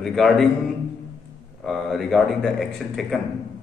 regarding uh, regarding the action taken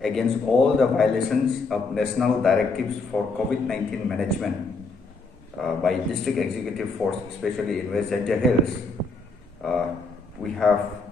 against all the violations of national directives for COVID-19 management uh, by district executive force, especially in West Jaintia Hills, uh, we have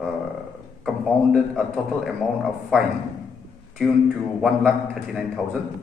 uh, compounded a total amount of fine tuned to one lakh thirty-nine thousand.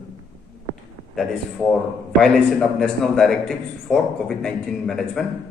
That is for violation of national directives for COVID-19 management,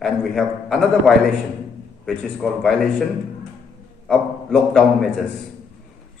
and we have another violation, which is called violation of lockdown measures.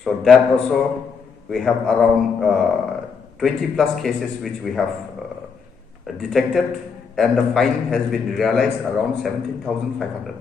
So that also we have around uh, 20 plus cases which we have uh, detected, and the fine has been realized around 17,500.